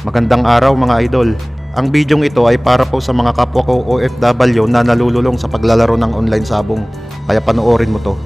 Magandang araw mga idol. Ang bidyong ito ay para po sa mga kapwa ko OFW na nalululong sa paglalaro ng online sabong. Kaya panoorin mo to.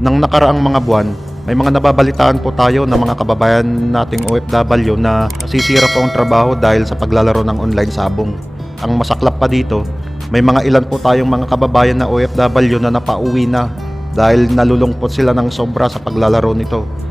Nang nakaraang mga buwan, may mga nababalitaan po tayo ng mga kababayan nating OFW na nasisira po ang trabaho dahil sa paglalaro ng online sabong. Ang masaklap pa dito, may mga ilan po tayong mga kababayan na OFW na napauwi na dahil nalulungkot sila ng sobra sa paglalaro nito.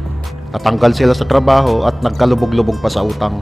Natanggal sila sa trabaho at nagkalubog-lubog pa sa utang.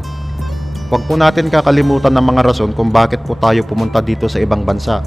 Huwag po natin kakalimutan ng mga rason kung bakit po tayo pumunta dito sa ibang bansa.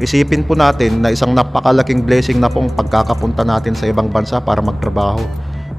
Isipin po natin na isang napakalaking blessing na pong pagkakapunta natin sa ibang bansa para magtrabaho.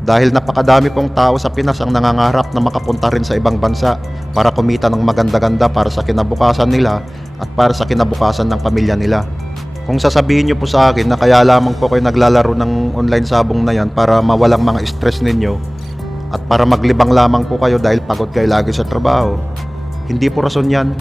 Dahil napakadami pong tao sa Pinas ang nangangarap na makapunta rin sa ibang bansa para kumita ng maganda-ganda para sa kinabukasan nila at para sa kinabukasan ng pamilya nila. Kung sasabihin niyo po sa akin na kaya lamang po kayo naglalaro ng online sabong na yan para mawalang mga stress ninyo at para maglibang lamang po kayo dahil pagod kayo lagi sa trabaho, hindi po rason yan.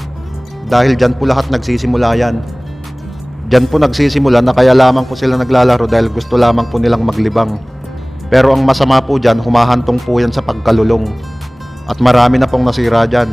Dahil dyan po lahat nagsisimula yan. Diyan po nagsisimula na kaya lamang po sila naglalaro dahil gusto lamang po nilang maglibang. Pero ang masama po dyan, humahantong po yan sa pagkalulong. At marami na pong nasira dyan.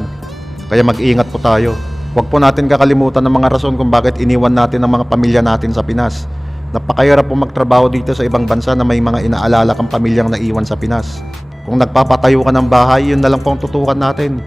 Kaya mag-iingat po tayo. Huwag po natin kakalimutan ng mga rason kung bakit iniwan natin ang mga pamilya natin sa Pinas. Napakahirap po magtrabaho dito sa ibang bansa na may mga inaalala kang pamilyang naiwan sa Pinas. Kung nagpapatayo ka ng bahay, yun na lang po ang tutukan natin.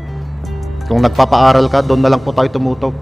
Kung nagpapaaral ka, doon na lang po tayo tumutok.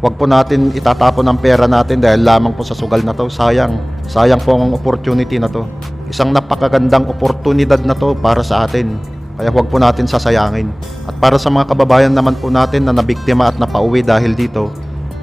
Huwag po natin itatapon ang pera natin dahil lamang po sa sugal na to. Sayang. Sayang po ang opportunity na to. Isang napakagandang oportunidad na to para sa atin. Kaya huwag po natin sasayangin. At para sa mga kababayan naman po natin na nabiktima at napauwi dahil dito,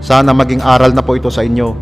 sana maging aral na po ito sa inyo.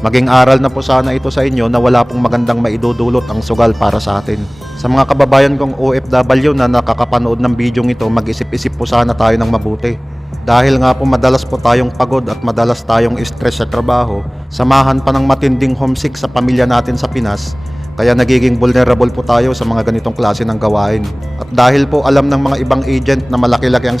Maging aral na po sana ito sa inyo na wala pong magandang maidudulot ang sugal para sa atin. Sa mga kababayan kong OFW na nakakapanood ng bidyong ito, mag-isip-isip po sana tayo ng mabuti. Dahil nga po madalas po tayong pagod at madalas tayong stress sa trabaho, samahan pa ng matinding homesick sa pamilya natin sa Pinas, kaya nagiging vulnerable po tayo sa mga ganitong klase ng gawain. At dahil po alam ng mga ibang agent na malaki-laki ang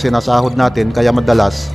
sinasahod natin, kaya madalas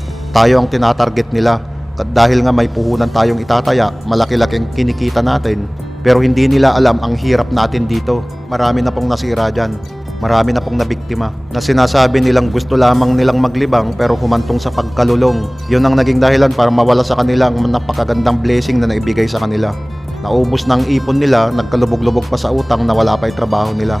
tayo ang tinatarget nila. At dahil nga may puhunan tayong itataya, malaki-laking kinikita natin, pero hindi nila alam ang hirap natin dito. Marami na pong nasira dyan. Marami na pong nabiktima na sinasabi nilang gusto lamang nilang maglibang pero humantong sa pagkalulong. Yun ang naging dahilan para mawala sa kanila ang napakagandang blessing na naibigay sa kanila. Naubos na ang ipon nila, nagkalubog-lubog pa sa utang na wala pa trabaho nila.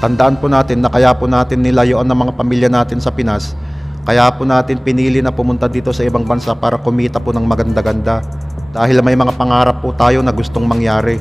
Tandaan po natin na kaya po natin nilayuan ng mga pamilya natin sa Pinas, kaya po natin pinili na pumunta dito sa ibang bansa para kumita po ng maganda-ganda. Dahil may mga pangarap po tayo na gustong mangyari.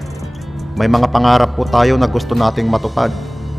May mga pangarap po tayo na gusto nating matupad.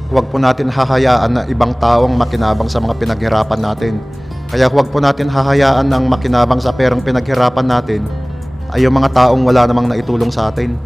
Huwag po natin hahayaan na ibang taong makinabang sa mga pinaghirapan natin. Kaya huwag po natin hahayaan ng makinabang sa perang pinaghirapan natin ay yung mga taong wala namang naitulong sa atin.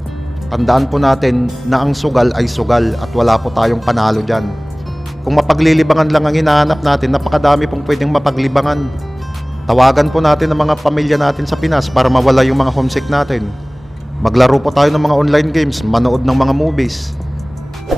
Tandaan po natin na ang sugal ay sugal at wala po tayong panalo dyan. Kung mapaglilibangan lang ang hinahanap natin, napakadami pong pwedeng mapaglibangan. Tawagan po natin ang mga pamilya natin sa Pinas para mawala yung mga homesick natin. Maglaro po tayo ng mga online games, manood ng mga movies.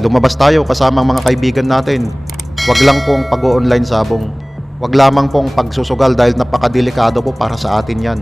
Lumabas tayo kasama ang mga kaibigan natin. Huwag lang po ang pag-online sabong. Huwag lamang po ang pagsusugal dahil napakadelikado po para sa atin yan.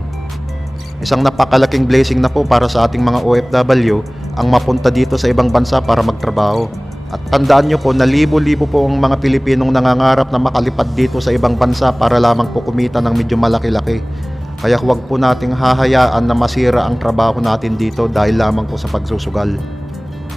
Isang napakalaking blessing na po para sa ating mga OFW ang mapunta dito sa ibang bansa para magtrabaho. At tandaan nyo po na libo-libo po ang mga Pilipinong nangangarap na makalipad dito sa ibang bansa para lamang po kumita ng medyo malaki-laki. Kaya huwag po nating hahayaan na masira ang trabaho natin dito dahil lamang po sa pagsusugal.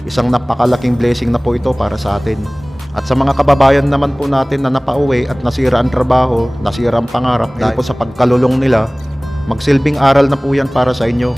Isang napakalaking blessing na po ito para sa atin. At sa mga kababayan naman po natin na napauwi at nasira ang trabaho, nasira ang pangarap dahil po sa pagkalulong nila, magsilbing aral na po yan para sa inyo.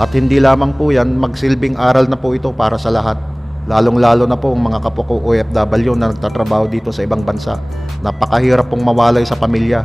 At hindi lamang po yan, magsilbing aral na po ito para sa lahat. Lalong-lalo na po ang mga kapwa ko OFW na nagtatrabaho dito sa ibang bansa. Napakahirap pong mawalay sa pamilya.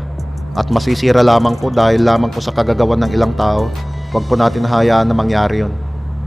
At masisira lamang po dahil lamang po sa kagagawan ng ilang tao. Huwag po natin hayaan na mangyari yun.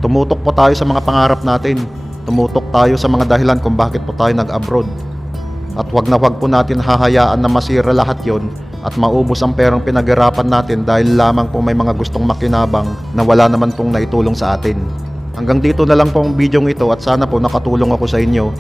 Tumutok po tayo sa mga pangarap natin. Tumutok tayo sa mga dahilan kung bakit po tayo nag-abroad. At huwag na huwag po natin hahayaan na masira lahat yon at maubos ang perang pinaghirapan natin dahil lamang po may mga gustong makinabang na wala naman pong naitulong sa atin. Hanggang dito na lang po ang bidyong ito at sana po nakatulong ako sa inyo.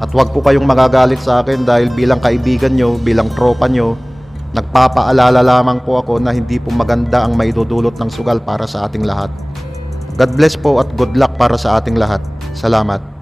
At huwag po kayong magagalit sa akin dahil bilang kaibigan nyo, bilang tropa nyo, nagpapaalala lamang po ako na hindi po maganda ang maidudulot ng sugal para sa ating lahat. God bless po at good luck para sa ating lahat. Salamat.